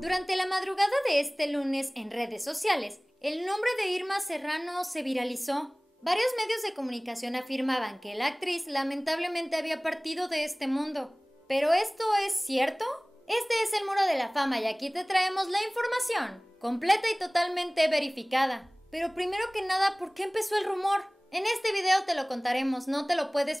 Durante la madrugada de este lunes en redes sociales, el nombre de Irma Serrano se viralizó. Varios medios de comunicación afirmaban que la actriz lamentablemente había partido de este mundo. ¿Pero esto es cierto? Este es el Muro de la Fama y aquí te traemos la información, completa y totalmente verificada. Pero primero que nada, ¿por qué empezó el rumor? En este video te lo contaremos, no te lo puedes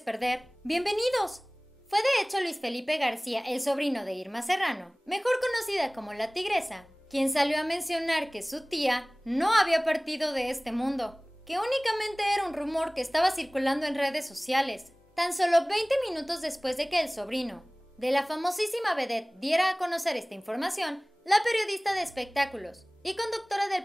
perder. ¡Bienvenidos! Fue de hecho Luis Felipe García, el sobrino de Irma Serrano, mejor conocida como la Tigresa, quien salió a mencionar que su tía no había partido de este mundo, que únicamente era un rumor que estaba circulando en redes sociales. Tan solo 20 minutos después de que el sobrino de la famosísima vedette diera a conocer esta información, la periodista de espectáculos y conductora del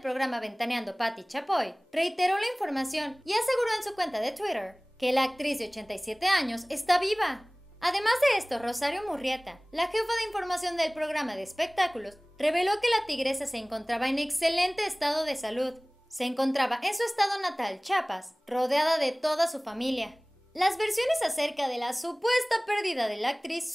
programa Ventaneando Patti Chapoy reiteró la información y aseguró en su cuenta de Twitter que la actriz de 87 años está viva Además de esto, Rosario Murrieta, la jefa de información del programa de espectáculos, reveló que la tigresa se encontraba en excelente estado de salud. Se encontraba en su estado natal, Chiapas, rodeada de toda su familia. Las versiones acerca de la supuesta pérdida de la actriz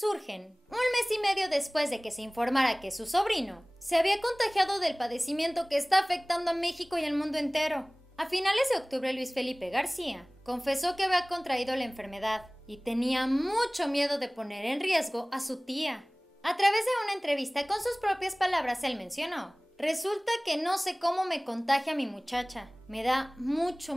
surgen un mes y medio después de que se informara que su sobrino se había contagiado del padecimiento que está afectando a México y al mundo entero. A finales de octubre, Luis Felipe García confesó que había contraído la enfermedad y tenía mucho miedo de poner en riesgo a su tía. A través de una entrevista con sus propias palabras, él mencionó, Resulta que no sé cómo me contagia mi muchacha. Me da mucho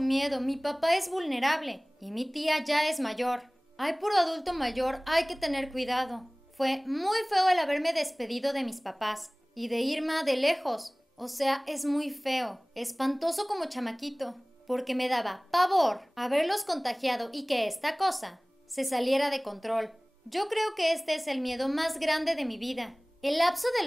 miedo. Mi papá es vulnerable y mi tía ya es mayor. Hay puro adulto mayor, hay que tener cuidado. Fue muy feo el haberme despedido de mis papás y de Irma de lejos. O sea, es muy feo, espantoso como chamaquito, porque me daba pavor haberlos contagiado y que esta cosa se saliera de control. Yo creo que este es el miedo más grande de mi vida. El lapso de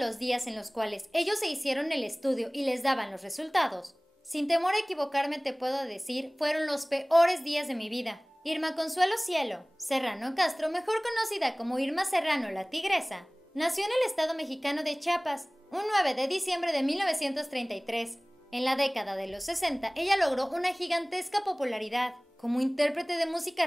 los días en los cuales ellos se hicieron el estudio y les daban los resultados. Sin temor a equivocarme te puedo decir, fueron los peores días de mi vida. Irma Consuelo Cielo, Serrano Castro, mejor conocida como Irma Serrano la Tigresa, nació en el estado mexicano de Chiapas, un 9 de diciembre de 1933. En la década de los 60, ella logró una gigantesca popularidad como intérprete de música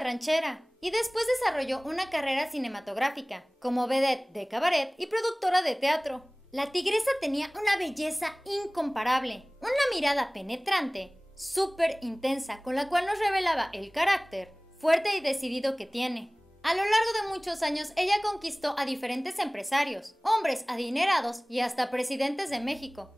ranchera y después desarrolló una carrera cinematográfica como vedette de cabaret y productora de teatro. La tigresa tenía una belleza incomparable, una mirada penetrante, súper intensa, con la cual nos revelaba el carácter fuerte y decidido que tiene. A lo largo de muchos años, ella conquistó a diferentes empresarios, hombres adinerados y hasta presidentes de México,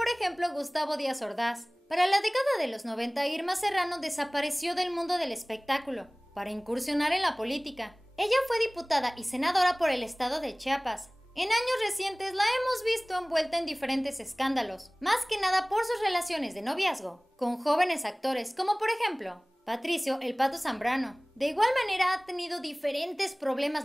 por ejemplo Gustavo Díaz Ordaz, para la década de los 90, Irma Serrano desapareció del mundo del espectáculo para incursionar en la política. Ella fue diputada y senadora por el estado de Chiapas. En años recientes la hemos visto envuelta en diferentes escándalos, más que nada por sus relaciones de noviazgo con jóvenes actores, como por ejemplo Patricio El Pato Zambrano. De igual manera ha tenido diferentes problemas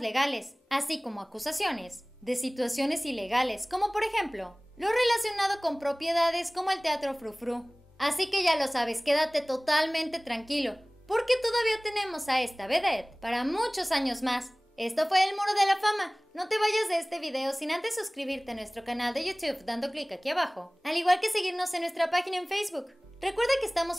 legales, así como acusaciones de situaciones ilegales, como por ejemplo lo relacionado con propiedades como el Teatro Frufru, Así que ya lo sabes, quédate totalmente tranquilo, porque todavía tenemos a esta vedette para muchos años más. Esto fue el Muro de la Fama. No te vayas de este video sin antes suscribirte a nuestro canal de YouTube dando clic aquí abajo, al igual que seguirnos en nuestra página en Facebook. Recuerda que estamos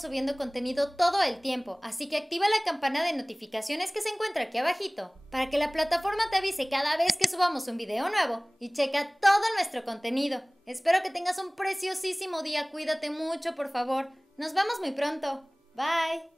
subiendo contenido todo el tiempo, así que activa la campana de notificaciones que se encuentra aquí abajito, para que la plataforma te avise cada vez que subamos un video nuevo y checa todo nuestro contenido. Espero que tengas un preciosísimo día, cuídate mucho por favor. Nos vemos muy pronto. Bye.